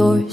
yours.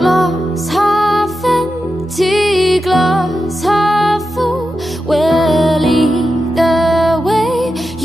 Glass half empty, glass half full. Well, either way,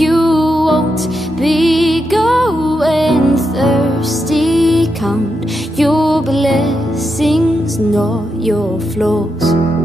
you won't be going thirsty. Count your blessings, not your flaws.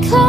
because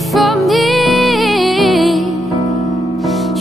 from me.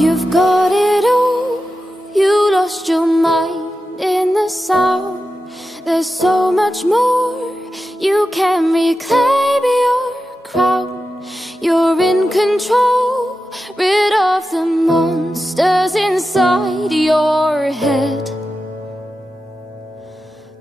You've got it all. You lost your mind in the sound There's so much more You can reclaim your crown. You're in control Rid of the monsters inside your head.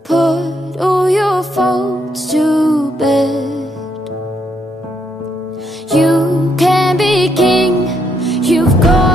Put all your faults You can be king. You've got